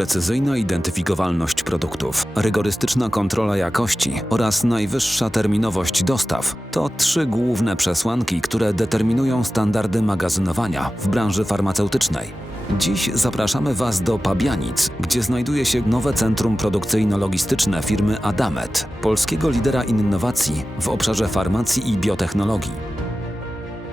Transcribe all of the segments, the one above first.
Precyzyjna identyfikowalność produktów, rygorystyczna kontrola jakości oraz najwyższa terminowość dostaw to trzy główne przesłanki, które determinują standardy magazynowania w branży farmaceutycznej. Dziś zapraszamy Was do Pabianic, gdzie znajduje się nowe centrum produkcyjno-logistyczne firmy Adamet, polskiego lidera innowacji w obszarze farmacji i biotechnologii.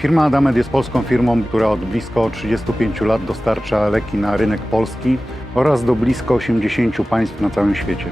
Firma Adamet jest polską firmą, która od blisko 35 lat dostarcza leki na rynek polski oraz do blisko 80 państw na całym świecie.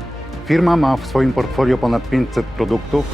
Firma ma w swoim portfolio ponad 500 produktów,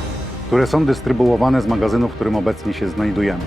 które są dystrybuowane z magazynu, w którym obecnie się znajdujemy.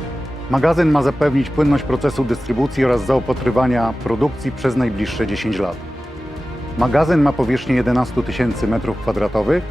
Magazyn ma zapewnić płynność procesu dystrybucji oraz zaopatrywania produkcji przez najbliższe 10 lat. Magazyn ma powierzchnię 11 tysięcy m2,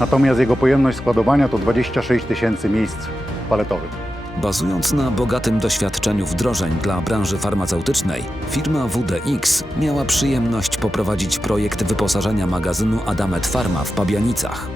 natomiast jego pojemność składowania to 26 tysięcy miejsc paletowych. Bazując na bogatym doświadczeniu wdrożeń dla branży farmaceutycznej, firma WDX miała przyjemność poprowadzić projekt wyposażenia magazynu Adamet Pharma w Pabianicach.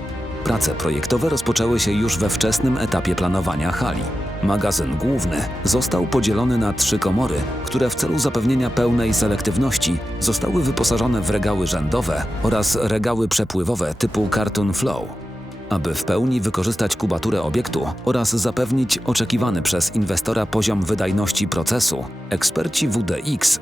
Prace projektowe rozpoczęły się już we wczesnym etapie planowania hali. Magazyn główny został podzielony na trzy komory, które w celu zapewnienia pełnej selektywności zostały wyposażone w regały rzędowe oraz regały przepływowe typu Cartoon Flow. Aby w pełni wykorzystać kubaturę obiektu oraz zapewnić oczekiwany przez inwestora poziom wydajności procesu, eksperci WDX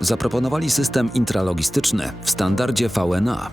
zaproponowali system intralogistyczny w standardzie VNA.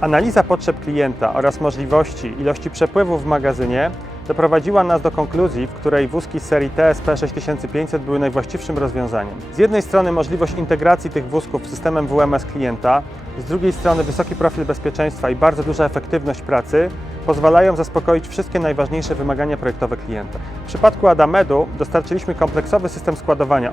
Analiza potrzeb klienta oraz możliwości ilości przepływów w magazynie doprowadziła nas do konkluzji, w której wózki z serii TSP 6500 były najwłaściwszym rozwiązaniem. Z jednej strony możliwość integracji tych wózków z systemem WMS klienta, z drugiej strony wysoki profil bezpieczeństwa i bardzo duża efektywność pracy pozwalają zaspokoić wszystkie najważniejsze wymagania projektowe klienta. W przypadku Adamedu dostarczyliśmy kompleksowy system składowania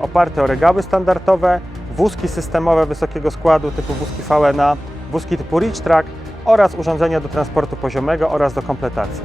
oparty o regały standardowe, wózki systemowe wysokiego składu typu wózki VNA, wózki typu Reach Track oraz urządzenia do transportu poziomego oraz do kompletacji.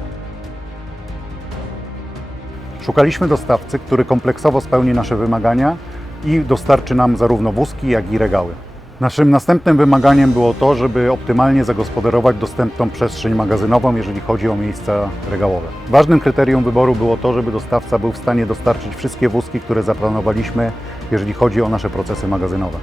Szukaliśmy dostawcy, który kompleksowo spełni nasze wymagania i dostarczy nam zarówno wózki, jak i regały. Naszym następnym wymaganiem było to, żeby optymalnie zagospodarować dostępną przestrzeń magazynową, jeżeli chodzi o miejsca regałowe. Ważnym kryterium wyboru było to, żeby dostawca był w stanie dostarczyć wszystkie wózki, które zaplanowaliśmy, jeżeli chodzi o nasze procesy magazynowe.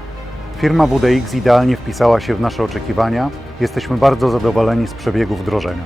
Firma WDX idealnie wpisała się w nasze oczekiwania. Jesteśmy bardzo zadowoleni z przebiegu wdrożenia.